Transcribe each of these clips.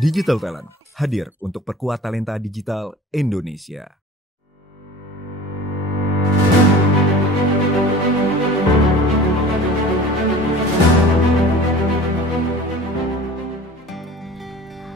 Digital Talent hadir untuk perkuat talenta digital Indonesia.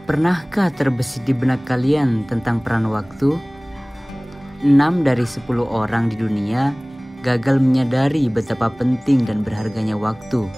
Pernahkah terbesit di benak kalian tentang peran waktu? 6 dari 10 orang di dunia gagal menyadari betapa penting dan berharganya waktu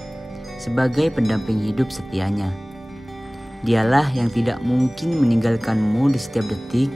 sebagai pendamping hidup setianya. Dialah yang tidak mungkin meninggalkanmu di setiap detik,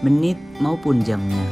menit maupun jamnya.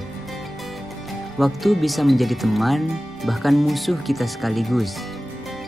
Waktu bisa menjadi teman, bahkan musuh kita sekaligus,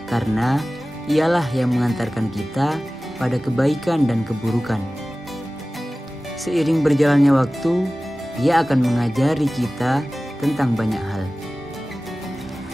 karena ialah yang mengantarkan kita pada kebaikan dan keburukan. Seiring berjalannya waktu, dia akan mengajari kita tentang banyak hal.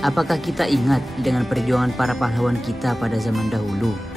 Apakah kita ingat dengan perjuangan para pahlawan kita pada zaman dahulu?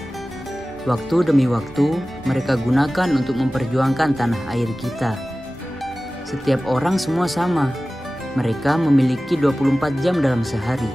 Waktu demi waktu, mereka gunakan untuk memperjuangkan tanah air kita. Setiap orang semua sama. Mereka memiliki 24 jam dalam sehari.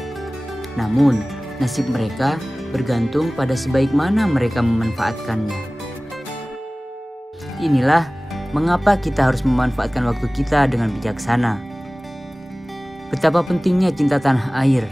Namun, nasib mereka bergantung pada sebaik mana mereka memanfaatkannya. Inilah mengapa kita harus memanfaatkan waktu kita dengan bijaksana. Betapa pentingnya cinta tanah air.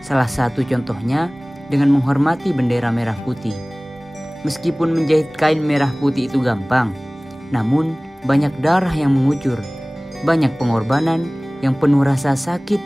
Salah satu contohnya dengan menghormati bendera merah putih. Meskipun menjahit kain merah putih itu gampang, namun banyak darah yang mengucur, banyak pengorbanan yang penuh rasa sakit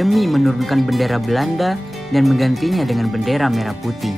demi menurunkan bendera Belanda dan menggantinya dengan bendera merah putih.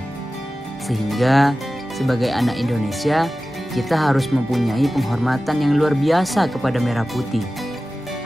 Sehingga sebagai anak Indonesia, kita harus mempunyai penghormatan yang luar biasa kepada merah putih.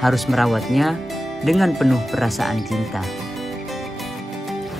Harus merawatnya dengan penuh perasaan cinta.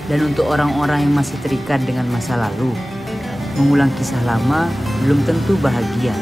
Dan untuk orang-orang yang masih terikat dengan masa lalu, mengulang kisah lama belum tentu bahagia.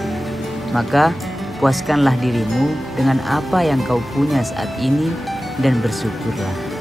Maka puaskanlah dirimu dengan apa yang kau punya saat ini dan bersyukurlah.